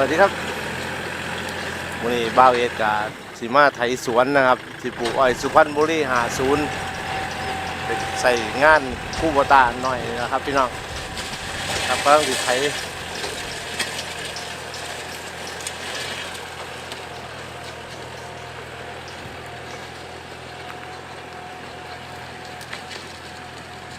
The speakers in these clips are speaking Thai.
วัสดีครับวันนี้บ้าวเอสกาสีมาไถสวนนะครับที่ปลูกอ้อยสุพรรณบุรีหาศูนย์ใส่งานคู่บตาหน่อยนะครับพี่น้องครับเพิ่งติดไถ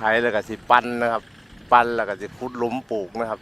ไถแล้วก็สิปั้นนะครับ ปั้นแล้วก็สิขุดหลุมปลูกนะครับ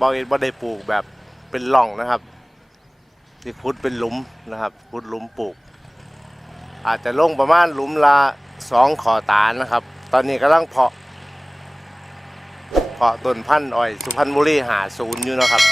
บาวเอ็ดบ่ได้ปลูกแบบเป็นร่องนะครับสิขุดเป็นหลุมนะครับขุดหลุมปลูก อาจจะลงประมาณหลุมละสองขอตานะครับ ตอนนี้กำลังเพาะเพาะต้นพันธุ์อ้อย สุพรรณบุรีหาศูนย์อยู่นะครับ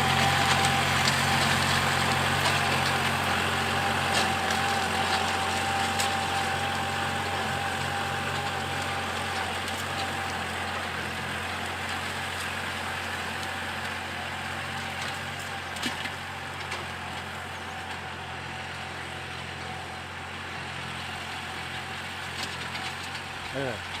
เ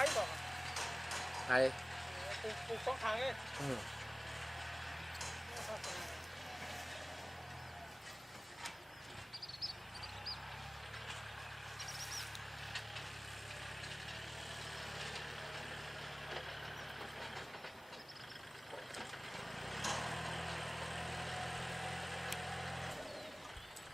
ออต้องนั่งจะไทยบอกไทยปลูกปลูกสองทางเลยเออ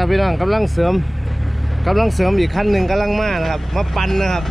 ครับพี่น้องกำลังเสริมกำลังเสริมอีกขั้นหนึ่งกำลังมานะครับ มาปั้นนะครับ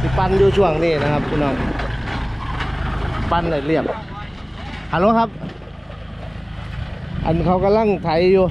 ที่ปั้นอยู่ช่วงนี้นะครับพี่น้องปั้นเลยเรียบฮัลโหลครับ อันเขากำลังไถอยู่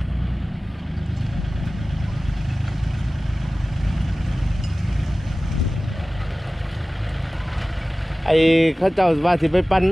ไอ้ข้าเจ้าว่าสิไปปั้น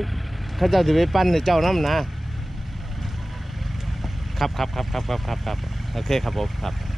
ข้าเจ้าสิไปปั้นในเจ้าน้ำนะ ครับครับครับครับครับครับครับ โอเคครับผมครับ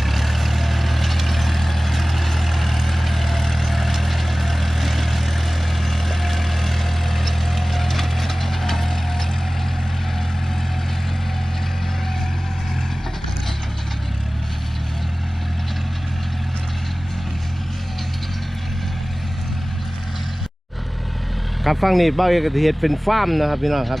ฟังนี่เบ้าเอกเหตุเป็นฟาร์มนะครับพี่น้องครับ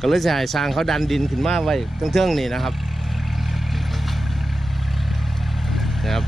ก็เลยจะให้สร้างเขาดันดินขึ้นมาไว้เทื่องๆนี่นะครับนะครับ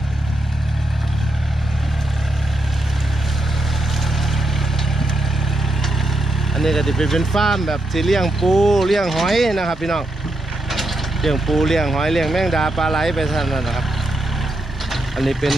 อันนี้ก็จะเป็นฟาร์มแบบที่เลี้ยงปูเลี้ยงหอยนะครับพี่น้องเลี้ยงปูเลี้ยงหอยเลี้ยงแมงดาปลาไหลไปท่านนนะครับ อันนี้เป็น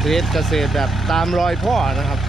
เกษตรเกษตรแบบตามรอยพ่อนะครับ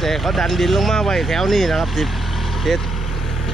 แต่เขาดันดินลงมาไว้แถวนี้นะครับที่เด็ด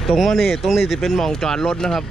ตรงว่านี่ตรงนี้จะเป็นหมองจอดรถนะครับ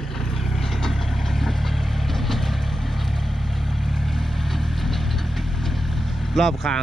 รอบคาง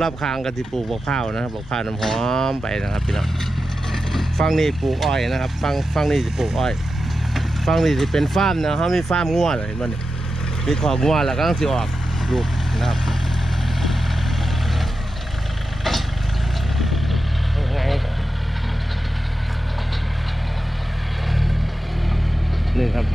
รอบคางกันที่ปลูกบกข้าวนะครับบกข้าวน้ำหอมไปนะครับพี่น้องฟังนี่ปลูกอ้อยนะครับฟังฟังนี่จะปลูกอ้อยฟังนี่จะเป็นฟาร์มนะเขามีฟาร์มงัวเลยเห็นมั้ยนี่มีขอกงัวแล้วก็ต้องสิออกลูกนะครับยังไงนี่ครับ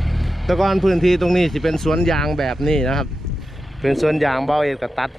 แต่ก่อนพื้นที่ตรงนี้สิเป็นสวนยางแบบนี้นะครับ เป็นสวนยางเบาเอกก็ตัด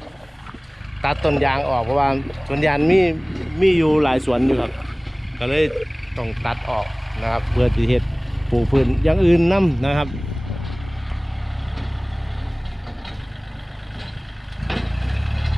ตัดต้นยางออกเพราะว่าสวนยางมีมีอยู่หลายสวนอยู่ครับ ก็เลยต้องตัดออกนะครับ เพื่อที่เฮ็ดปลูกพืชอย่างอื่นนํนะครับ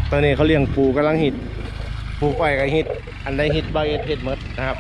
ตอนนี้เขาเลี้ยงปูกำลังฮิตปลูกอ้อยก็ฮิตอันใดฮิตเบาเอ็ดเฮ็ดหมดนะครับ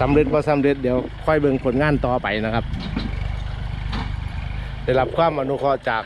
สำเร็จบ่สำเร็จเดี๋ยวค่อยเบิ่งผลงานต่อไปนะครับ ได้รับความอนุเคราะห์จาก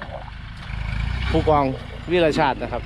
ผู้กองวิรชาตินะครับ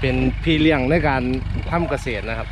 เป็นพี่เลี้ยงในการทำเกษตรนะครับ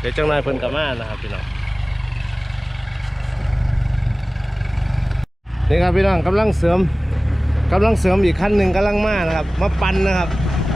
เดี๋ยวจังนายเพิ่นกลับมานะครับพี่น้องนี่ครับพี่น้องกำลังเสริมกำลังเสริมอีกขั้นหนึ่งกำลังมานะครับ มาปั้นนะครับ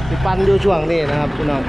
ที่ปั้นอยู่ช่วงนี้นะครับพี่น้อง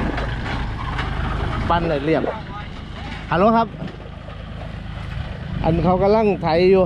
ปั้นเลยเรียบฮัลโหลครับ อันเขากำลังไถอยู่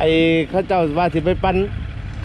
ไอ้ข้าเจ้าว่าสิไปปั้น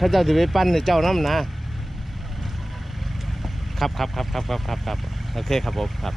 ข้าเจ้าสิไปปั้นในเจ้าน้ำนะครับครับครับครับครับครับครับโอเคครับผมครับ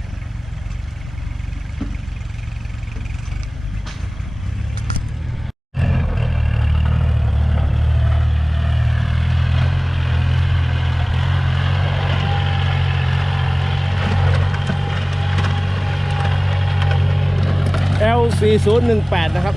เอลสี่ศูนย์หนึ่งแปดนะครับ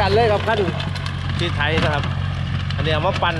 การเล่นกับขั้นที่ไทยนะครับ อันนี้เอามาปัน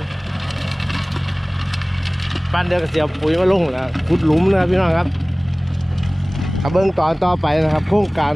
ปันเดียวกับเสียบปุ๋ยมาลงนะขุดหลุมนะครับพี่น้องครับขับเบิ้งตอนต่อไปนะครับโครงการ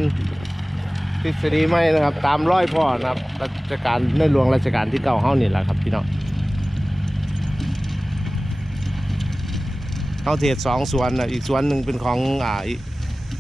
ทฤษฎีใหม่นะครับ ตามร้อยพ่อนะครับรัชการในหลวงรัชการที่เก้าเฮานี่แหละครับพี่น้องเขาเทศสองสวนนะอีกสวนหนึ่งเป็นของอ่า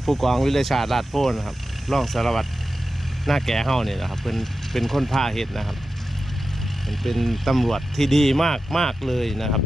ผู้กองวิเลชาตราชโพธิ์นะครับ ร่องสารวัตรหน้าแก่เฮาเนี่ยนะครับเป็น เป็นคนพาเฮ็ดนะครับ มันเป็นตำรวจที่ดีมากมากเลยนะครับ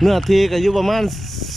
เนื้อที่ก็อยู่ประมาณ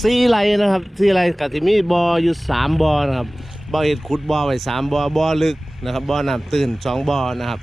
สี่ไร่นะครับสี่ไร่ก็ที่มีบ่ออยู่สามบ่อนะครับบ่อเห็ดขุดบ่อไว้สามบ่อบ่อลึกนะครับบ่อน้ำตื้นสองบ่อนะครับ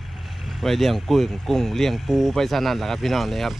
ไว้เลี้ยงกุ้งกุ้งเลี้ยงปูไปซะนั่นแหละครับพี่น้องนี่ครับ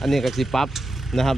อันนี้ก็สิปั๊บ นะครับ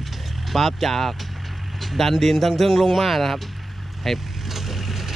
ปั๊บจากดันดินทั้งเทิงลงมานะครับให้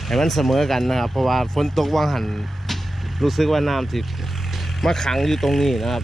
ให้มันเสมอกันนะครับ เพราะว่าฝนตกว่างหันรู้สึกว่าน้ำที่มาขังอยู่ตรงนี้นะครับ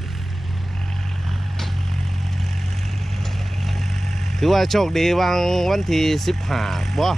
ถือว่าโชคดีวางวันที่สิบห้าบ่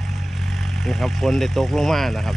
นะครับฝนได้ตกลงมานะครับ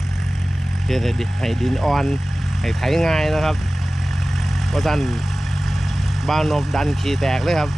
เพื่อให้ดินอ่อนให้ไถง่ายนะครับเพราะท่านบ้านนบดันขี่แตกเลยครับ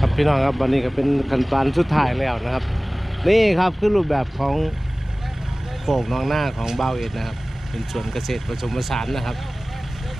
ครับ พี่น้องครับวันนี้ก็เป็นขั้นตอนสุดท้ายแล้วนะครับ นี่ครับคือรูปแบบของโขกน้องหน้าของเบาเอ็ดนะครับ เป็นสวนเกษตรผสมผสานนะครับ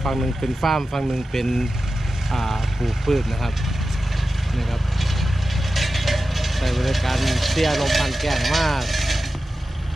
ฝั่งหนึ่งเป็นฟาร์มฝั่งหนึ่งเป็นปลูกพืชนะครับนี่ครับใช้บริการเสียลมพันแกล้งมาก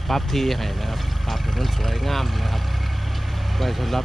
ปรับทีให้นะครับปรับให้มันสวยงามนะครับไว้สำหรับ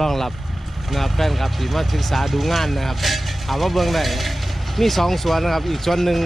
รองรับนะครับแฟนครับที่มาศึกษาดูงานนะครับถามว่าเบื้องได้ มีสองสวนนะครับ อีกสวนหนึ่ง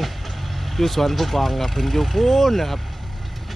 อยู่สวนผู้กองครับเพิ่นอยู่พูนนะครับ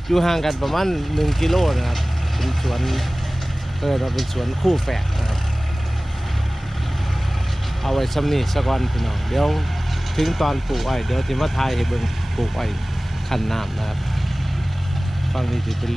อยู่ห่างกันประมาณหนึ่งกิโลนะครับ เป็นสวนเออเราเป็นสวนคู่แฝดนะครับ เอาไว้ซ้ำนี่สักวันพี่น้องเดี๋ยวถึงตอนปลูกอ้อยเดี๋ยวที่มาทายให้เบิ่งปลูกอ้อยคันน้ำนะครับฝั่งนี้จะเป็น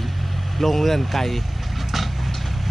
โรงเรือนไก่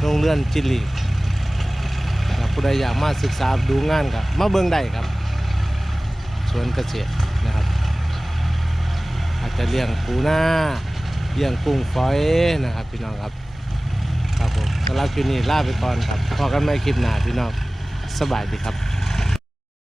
โรงเรือนจิลีครับผู้ใดอยากมาศึกษาดูงานกับมาเบิ่งได้ครับ สวนเกษตรนะครับ อาจจะเลี้ยงปูหน้าเลี้ยงกุ้งฝอยนะครับ พี่น้องครับครับผมสำหรับคลิปนี้ลาไปก่อนครับพอกันไม่คลิปหน้าพี่น้องสบายดีครับ